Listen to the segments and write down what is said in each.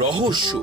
রহস্য,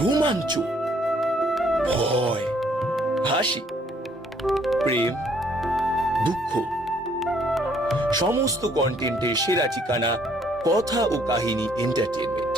রোমাঞ্চ, ভয়, হাসি, প্রেম, দুঃখ। সমস্ত কন্টেন্টের সেরা ঠিকানা কথা ও কাহিনী এন্টারটেনমেন্ট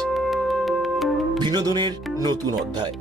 বিনোদনের নতুন অধ্যায়।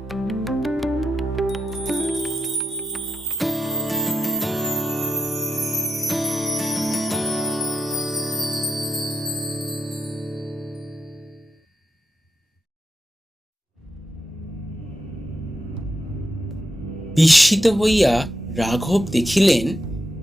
বিস্মিত হইয়া রাঘব দেখিলেন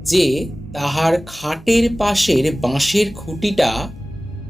যে তাহার খাটের পাশের বাঁশের খুঁটিটা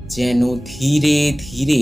যেন ধীরে ধীরে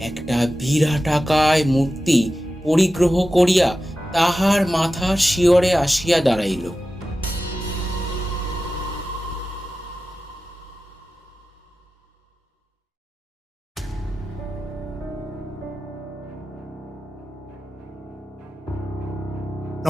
একটা বিরাটাকায় মূর্তি পরিগ্রহ করিয়া তাহার মাথার শিয়রে আসিয়া দাঁড়াইল।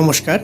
নমস্কার।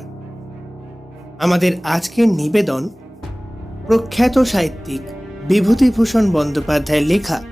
আমাদের আজকের নিবেদন প্রখ্যাত সাহিত্যিক বিভূতিভূষণ বন্দ্যোপাধ্যায়ের লেখা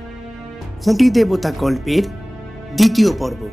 খুঁটি দেবতা গল্পের দ্বিতীয় পর্ব।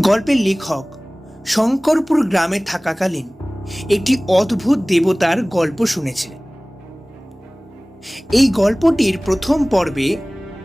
গল্পের লেখক শঙ্করপুর গ্রামে থাকাকালীন একটি অদ্ভুত দেবতার গল্প শুনেছিলেন। এই গল্পটির প্রথম পর্বে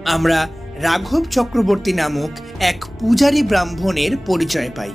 আমরা রাঘব চক্রবর্তী নামক এক পূজারী ব্রাহ্মণের পরিচয় পাই।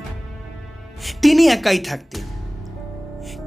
তিনি একাই থাকতেন।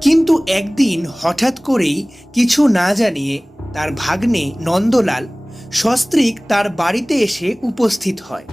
কিন্তু একদিন হঠাৎ করেই কিছু না জানিয়ে তার ভাগ্নে নন্দলাল সস্ত্রীক তার বাড়িতে এসে উপস্থিত হয়।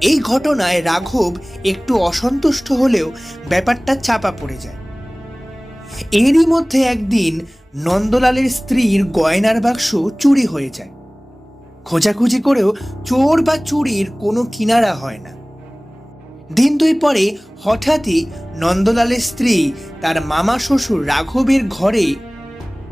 এই ঘটনায় রাঘব একটু অসন্তুষ্ট হলেও ব্যাপারটা চাপা পড়ে যায়। এরই মধ্যে একদিন নন্দলালের স্ত্রীর গয়নার বাক্স চুরি হয়ে যায়। খোঁজাখুঁজি করেও চোর বা চুরির কোনো কিনারা হয় না। দিন দুই পরে হঠাৎই নন্দলালের স্ত্রী তার মামা শ্বশুর রাঘবের ঘরে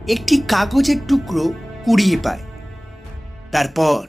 একটি কাগজের টুকরো কুড়িয়ে পায়। তারপর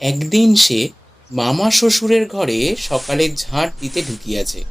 একদিন সে মামা শ্বশুরের ঘরে সকালে ঝাঁট দিতে ঢুকিয়াছে।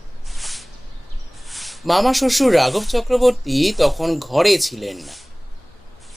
মামা শ্বশুর রাঘব চক্রবর্তী তখন ঘরে ছিলেন না।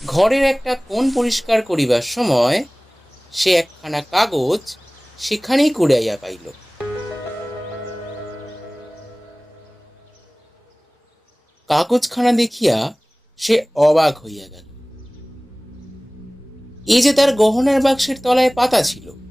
ঘরের একটা কোণ পরিষ্কার করিবার সময় সে একখানা কাগজ সেখানেই কুড়াইয়া পাইল। কাগজখানা দেখিয়া সে অবাক হইয়া গেল। এই যে তার গহনার বাক্সের তলায় পাতা ছিল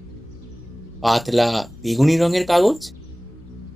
পাতলা বেগুনি রঙের কাগজ।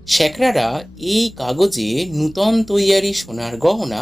শেখরারা এই কাগজে নূতন তৈয়ারি সোনার গহনা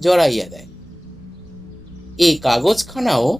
জড়াইয়া দেয়। এই কাগজখানাও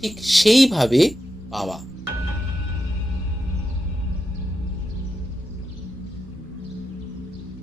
ঠিক সেইভাবে পাওয়া।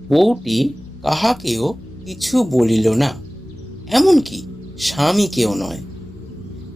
বউটি কাহাকেও কিছু বলিল না, এমনকি স্বামীকেও নয়।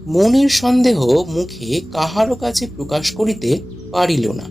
মনের সন্দেহ মুখে কাহারও কাছে প্রকাশ করিতে পারিল না।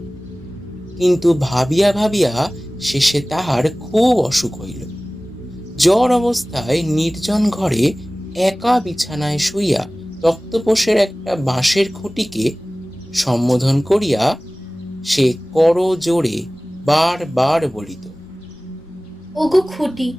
কিন্তু ভাবিয়া ভাবিয়া শেষে তাহার খুব অসুখ হইল। জ্বর অবস্থায় নির্জন ঘরে একা বিছানায় শুইয়া তক্তপোষের একটা বাঁশের খুঁটিকে সম্বোধন করিয়া সে কর জোরে বার বার বলিত, ওগো খুঁটি,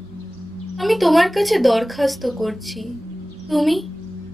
আমি তোমার কাছে দরখাস্ত করছি। তুমি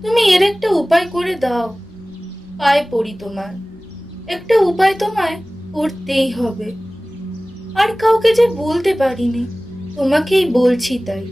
তুমি এর একটা উপায় করে দাও। পায়ে পড়ি তোমার। একটা উপায় তোমায় করতেই হবে। আর কাউকে যে বলতে পারিনি, তোমাকেই বলছি তাই।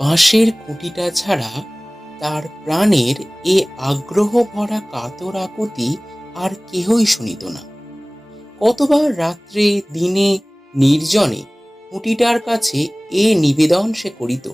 বাঁশের খুঁটিটা ছাড়া তার প্রাণের এ আগ্রহ ভরা কাতর আকুতি আর কেহই শুনিত না। কতবার রাত্রে, দিনে, নির্জনে কুটিটার কাছে এ নিবেদন সে করিত,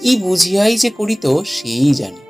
কি বুঝিয়াই যে করিত সেই জানে।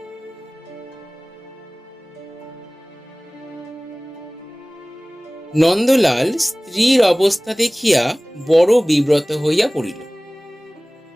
নন্দলাল স্ত্রীর অবস্থা দেখিয়া বড় বিব্রত হইয়া পড়িল।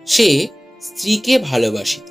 সে স্ত্রীকে ভালোবাসিত।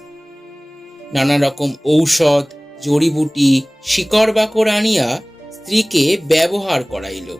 নানা রকম ঔষধ জড়িবুটি, শিকড় বাকড় আনিয়া স্ত্রীকে ব্যবহার করাইল।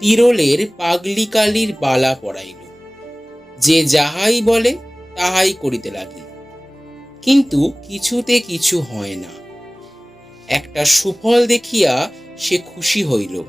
তিরলের পাগলি কালির বালা পরাইল। যে যাহাই বলে, তাহাই করিতে লাগিল। কিন্তু কিছুতে কিছু হয় না। একটা সুফল দেখিয়া সে খুশি হইল।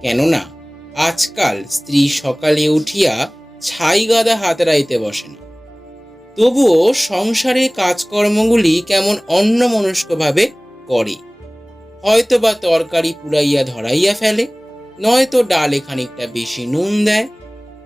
কেননা, আজকাল স্ত্রী সকালে উঠিয়া ছাই গাদা হাতড়াইতে বসে না। তবুও সংসারে কাজকর্মগুলি কেমন অন্যমনস্কভাবে করে। হয়তো বা তরকারি পুড়াইয়া ধরাইয়া ফেলে, নয়তো ডালে খানিকটা বেশি নুন দেয়,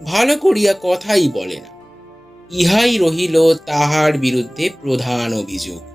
ভালো করিয়া কথাই বলে না। ইহাই রহিল তাহার বিরুদ্ধে প্রধান অভিযোগ।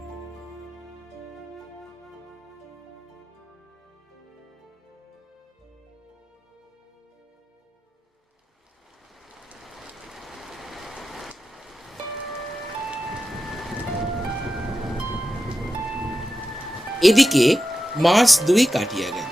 এদিকে মাস দুই কাটিয়া গেল।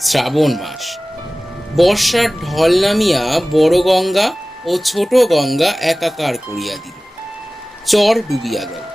শ্রাবণ মাস। বর্ষার ঢল নামিয়া বড় গঙ্গা ও ছোট গঙ্গা একাকার করিয়া দিল। চর ডুবিয়া গেল।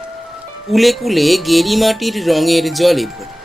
কুলে কুলে গেরিমাটির রঙের জলে ভর্তি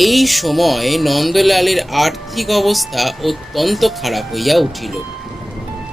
এই সময় নন্দলালের আর্থিক অবস্থা অত্যন্ত খারাপ হইয়া উঠিল।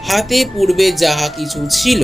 হাতে পূর্বে যাহা কিছু ছিল,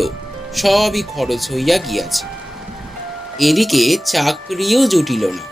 সবই খরচ হইয়া গিয়াছে। এদিকে চাকরিও জুটিল না।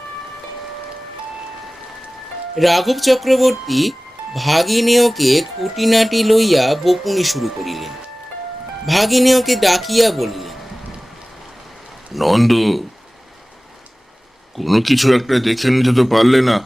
রাঘব চক্রবর্তী ভাগিনেয়কে খুঁটিনাটি লইয়া বকুনি শুরু করিলেন। ভাগিনেয়কে ডাকিয়া বলিলেন, নন্দ, কোনো কিছু একটা দেখে নিতে তো পারলে না।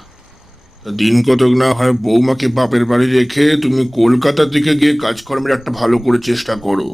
দিন কতক না হয় বৌমাকে বাপের বাড়ি রেখে তুমি কলকাতার দিকে গিয়ে কাজকর্মের একটা ভালো করে চেষ্টা করো।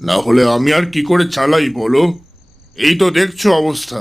না হলে আমি আর কি করে চালাই বলো? এই তো দেখছ অবস্থা।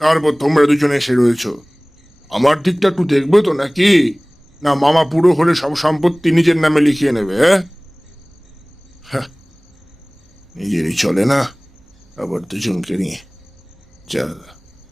তারপর তোমরা দুজনে এসে রয়েছো। আমার দিকটা একটু দেখবে তো নাকি? না মামা পুরো হলে সব সম্পত্তি নিজের নামে লিখিয়ে নেবে হ্যাঁ? হ্যাঁ। নিজেরই চলে না আবার দুজনকে নিয়ে। যা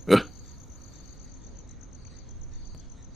আহ,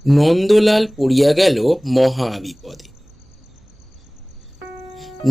নন্দলাল পড়িয়া গেল মহা বিপদে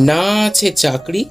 না আছে চাকরি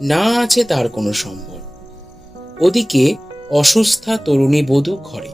না আছে তার কোনো সম্বল ওদিকে অসুস্থা তরুণী বধূ ঘরে।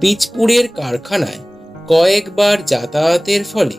বীজপুরের কারখানায় কয়েকবার যাতায়াতের ফলে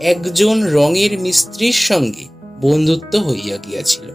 একজন রঙের মিস্ত্রির সঙ্গে বন্ধুত্ব হইয়া গিয়াছিল।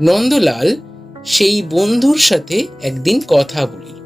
নন্দলাল সেই বন্ধুর সাথে একদিন কথা বলি।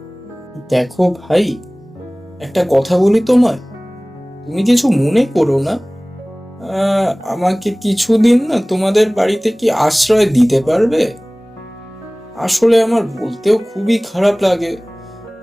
দেখো ভাই, একটা কথা বলি তোমায়। তুমি কিছু মনে করো না? আমাকে কিছুদিন না তোমাদের বাড়িতে কি আশ্রয় দিতে পারবে? আসলে আমার বলতেও খুবই খারাপ লাগে।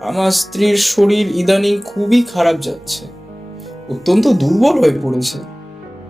আমার স্ত্রীর শরীর ইদানিং খুবই খারাপ যাচ্ছে। অত্যন্ত দুর্বল হয়ে পড়েছে।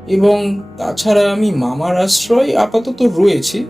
এবং তাছাড়া আমি মামার আশ্রয় আপাতত রয়েছি।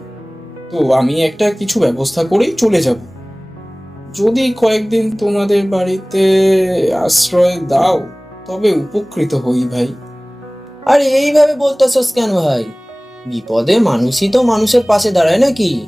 তো আমি একটা কিছু ব্যবস্থা করেই চলে যাব। যদি কয়েকদিন তোমাদের বাড়িতে আশ্রয় দাও, তবে উপকৃত হই ভাই। আর এইভাবে বলতেছস কেন ভাই? বিপদে মানুষই তো মানুষের পাশে দাঁড়ায় নাকি?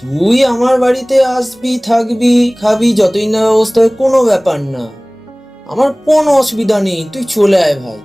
তুই আমার বাড়িতে আসবি, থাকবি, খাবি, যতই না ব্যবস্থা হয় কোনো ব্যাপার না। আমার কোনো অসুবিধা নেই, তুই চলে আয় ভাই।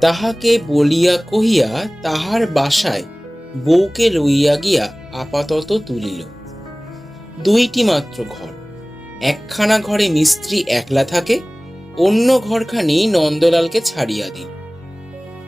তাহাকে বলিয়া কহিয়া তাহার বাসায় বউকে লইয়া গিয়া আপাতত তুলিল। দুইটি মাত্র ঘর। একখানা ঘরে মিস্ত্রি একলা থাকে, অন্য ঘরখানি নন্দলালকে ছাড়িয়া দিল।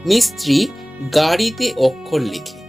মিস্ত্রি গাড়িতে অক্ষর লেখে।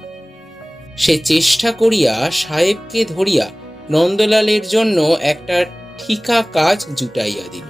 সে চেষ্টা করিয়া সাহেবকে ধরিয়া নন্দলালের জন্য একটা ঠিকা কাজ জুটাইয়া দিল।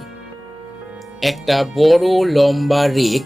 একটা বড় লম্বা রেক,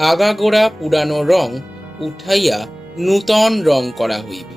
আগাগোড়া পুরানো রং উঠাইয়া নূতন রং করা হইবে।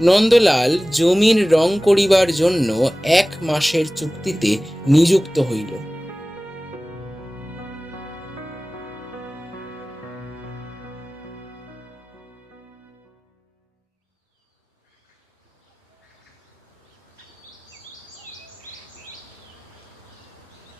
নন্দলাল জমির রং করিবার জন্য এক মাসের চুক্তিতে নিযুক্ত হইল।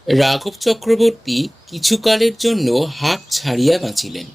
রাঘব চক্রবর্তী কিছুকালের জন্য হাট ছাড়িয়া বাঁচিলেন।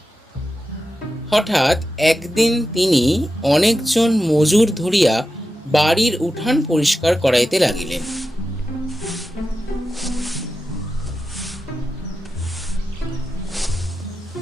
হঠাৎ একদিন তিনি অনেকজন মজুর ধরিয়া বাড়ির উঠান পরিষ্কার করাইতে লাগিলেন।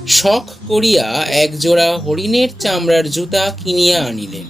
শখ করিয়া একজোড়া হরিণের চামড়ার জুতা কিনিয়া আনিলেন।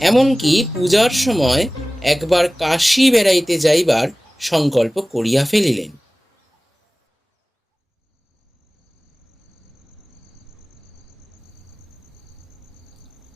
এমনকি পূজার সময় একবার কাশি বেড়াইতে যাইবার সংকল্প করিয়া ফেলিলেন।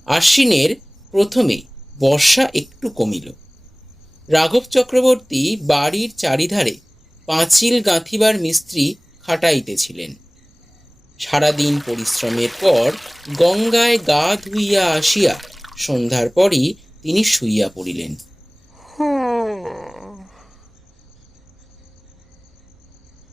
আশ্বিনের প্রথমে বর্ষা একটু কমিল। রাঘব চক্রবর্তী বাড়ির চারিধারে পাঁচিল গাঁথিবার মিস্ত্রি খাটাইতেছিলেন। সারাদিন পরিশ্রমের পর গঙ্গায় গা ধুইয়া আসিয়া সন্ধ্যার পরই তিনি শুইয়া পড়িলেন।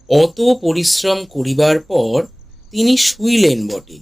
অত পরিশ্রম করিবার পর তিনি শুইলেন বটে।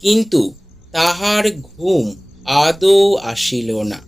কিন্তু তাহার ঘুম আদৌ আসিল না।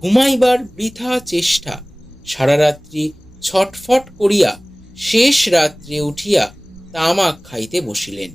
ঘুমাইবার বৃথা চেষ্টা সারা রাত্রি ছটফট করিয়া শেষ রাত্রে উঠিয়া তামাক খাইতে বসিলেন।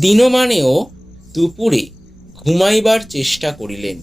দিনমানেও দুপুরে ঘুমাইবার চেষ্টা করিলেন,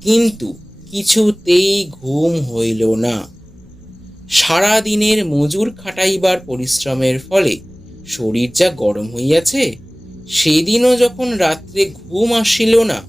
কিন্তু কিছুতেই ঘুম হইল না। সারা দিনের মজুর খাটাইবার পরিশ্রমের ফলে শরীর যা গরম হইয়াছে, সেদিনও যখন রাত্রে ঘুম আসিল না,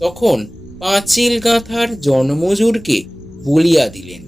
তখন পাঁচিল গাঁথার জনমজুরকে বলিয়া দিলেন,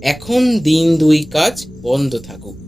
এখন দিন দুই কাজ বন্ধ থাকুক।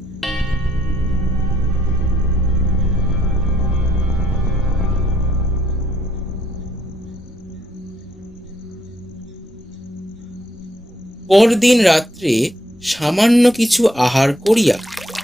পরদিন রাত্রে সামান্য কিছু আহার করিয়া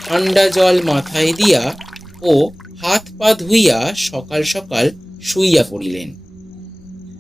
ঠান্ডা জল মাথায় দিয়া ও হাত পা ধুইয়া সকাল সকাল শুইয়া পড়িলেন।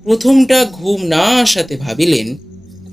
প্রথমটা ঘুম না আসাতে ভাবিলেন,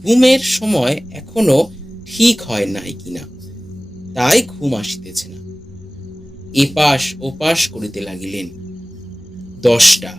ঘুমের সময় এখনও ঠিক হয় নাই কিনা, তাই ঘুম আসিতেছে না। এপাশ ওপাশ করিতে লাগিলেন। দশটা,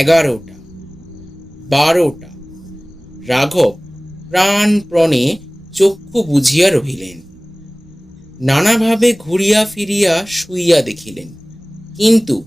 এগারোটা, বারোটা, রাঘব প্রাণপ্রণে চক্ষু বুঝিয়া রহিলেন। নানাভাবে ঘুরিয়া ফিরিয়া শুইয়া দেখিলেন। কিন্তু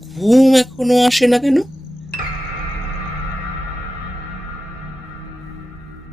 ঘুম এখনও আসে না কেন?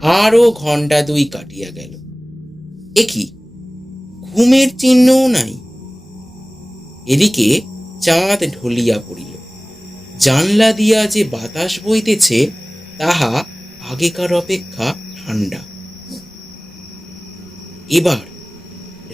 আরও ঘণ্টা দুই কাটিয়া গেল। একই ঘুমের চিহ্নও নাই। এদিকে চাঁদ ঢলিয়া পড়িল। জানলা দিয়া যে বাতাস বইতেছে, তাহা আগেকার অপেক্ষা ঠান্ডা। এবার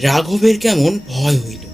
রাঘবের কেমন ভয় হইল।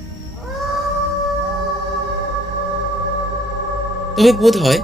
তবে বোধ হয়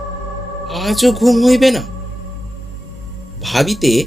আজও ঘুম হইবে না। ভাবিতে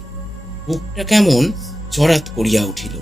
বুকটা কেমন জড়াত করিয়া উঠিল।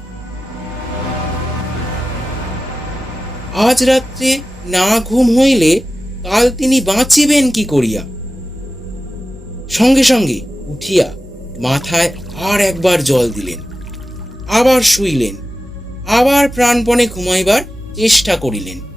আজ রাত্রে না ঘুম হইলে কাল তিনি বাঁচিবেন কি করিয়া? সঙ্গে সঙ্গে উঠিয়া মাথায় আর একবার জল দিলেন, আবার শুইলেন, আবার প্রাণপণে ঘুমাইবার চেষ্টা করিলেন।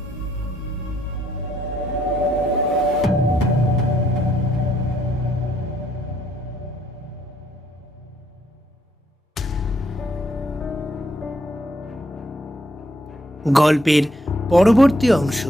গল্পের পরবর্তী অংশ।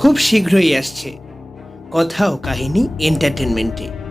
খুব শীঘ্রই আসছে। কথা ও কাহিনী এন্টারটেনমেন্টে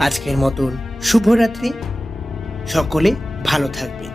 আজকের মতন শুভরাত্রি। সকলে ভালো থাকবেন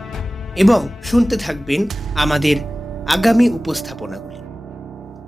এবং শুনতে থাকবেন আমাদের আগামী উপস্থাপনাগুলি।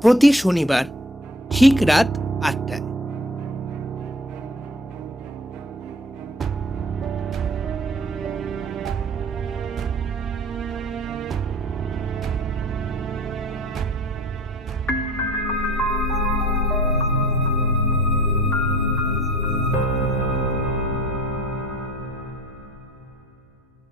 প্রতি শনিবার ঠিক রাত আটটায়।